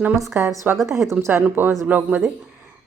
नमस्कार स्वागत आहे तुमचं अनुपमाज ब्लॉगमध्ये.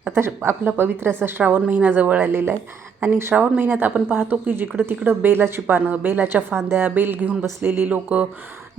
आता आपला पवित्र असा श्रावण महिना जवळ आलेला आहे. आणि श्रावण महिन्यात आपण पाहतो की जिकडं तिकडं बेलाची पानं बेलाच्या फांद्या बेल घेऊन बसलेली लोक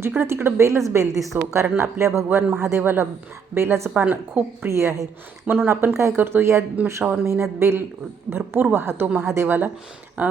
जिकडं तिकडं बेलच बेल दिसतो. कारण आपल्या भगवान महादेवाला बेलाचं पान खूप प्रिय आहे. म्हणून आपण काय करतो या श्रावण महिन्यात बेल भरपूर वाहतो महादेवाला.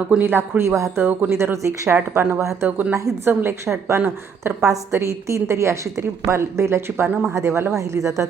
कोणी लाखुळी वाहतं कोणी दररोज एकशे आठ पानं वाहतं कोणी नाहीच जमलं एकशे आठ पानं तर पाच तरी तीन तरी अशी तरी बाल बेलाची पानं महादेवाला वाहिली जातात.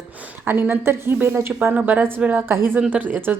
आणि नंतर ही बेलाची पानं बऱ्याच वेळा काही जण तर याचा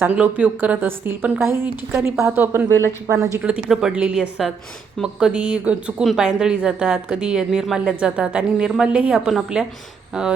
चांगला उपयोग करत असतील पण काही ठिकाणी पाहतो आपण बेलाची पानं जिकडं तिकडं पडलेली असतात. मग कधी चुकून पायंदळी जातात कधी निर्माल्यात जातात आणि निर्माल्यही आपण आपल्या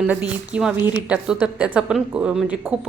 नदीत किंवा विहिरीत टाकतो तर त्याचा पण म्हणजे खूप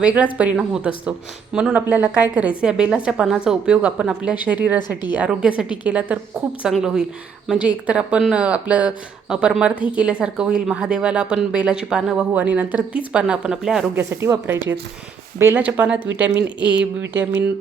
वेगळाच परिणाम होत असतो. म्हणून आपल्याला काय करायचं या बेलाच्या पानाचा उपयोग आपण आपल्या शरीरासाठी आरोग्यासाठी केला तर खूप चांगलं होईल. म्हणजे एकतर आपण आपलं परमार्थही केल्यासारखं होईल. महादेवाला आपण बेलाची पानं वाहू आणि नंतर तीच पानं आपण आपल्या आरोग्यासाठी वापरायची आहेत. बेलाच्या पानात vitamin A vitamin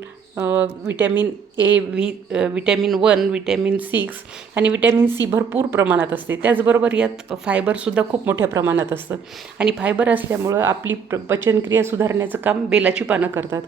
vitamin A V vitamin one vitamin six आणि विटॅमिन सी भरपूर प्रमाणात असते. त्याचबरोबर यात फायबरसुद्धा खूप मोठ्या प्रमाणात असतं. आणि फायबर असल्यामुळं आपली प्र पचनक्रिया सुधारण्याचं काम बेलाची पानं करतात.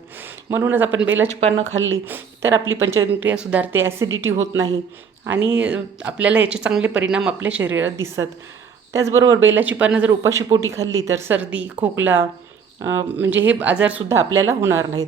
म्हणूनच आपण बेलाची पानं खाल्ली तर आपली पचनक्रिया सुधारते ॲसिडिटी होत नाही आणि आपल्याला याचे चांगले परिणाम आपल्या शरीरात दिसतात. त्याचबरोबर बेलाची पानं जर उपाशीपोटी खाल्ली तर सर्दी खोकला म्हणजे हे आजारसुद्धा आपल्याला होणार नाहीत.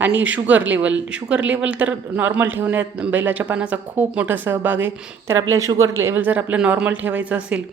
आणि शुगर लेवल शुगर लेवल तर नॉर्मल ठेवण्यात बैलाच्या पानाचा खूप मोठा सहभाग आहे. तर आपल्याला शुगर लेवल जर आपलं नॉर्मल ठेवायचं असेल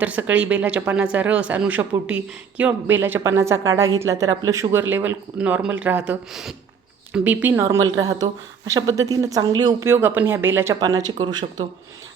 तर सकाळी बेलाच्या पानाचा रस अनुषपोटी किंवा बेलाच्या पानाचा काढा घेतला तर आपलं शुगर लेवल नॉर्मल राहतं. बी पी नॉर्मल राहतो. अशा पद्धतीनं चांगले उपयोग आपण ह्या बेलाच्या पानाचे करू शकतो.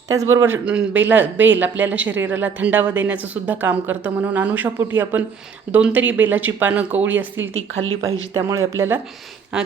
त्याचबरोबर बेला बेल आपल्याला शरीराला थंडावा देण्याचं सुद्धा काम करतं. म्हणून अनुषापोटी आपण दोन तरी बेलाची पानं कवळी असतील ती खाल्ली पाहिजे. त्यामुळे आपल्याला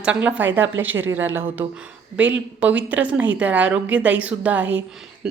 चांगला फायदा आपल्या शरीराला होतो. बेल पवित्रच नाही तर आरोग्यदायीसुद्धा आहे.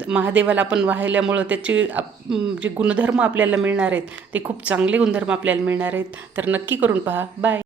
महादेवाला आपण वाहिल्यामुळं त्याचे आप जे गुणधर्म आपल्याला मिळणार आहेत ते खूप चांगले गुणधर्म आपल्याला मिळणार आहेत. तर नक्की करून पहा. बाय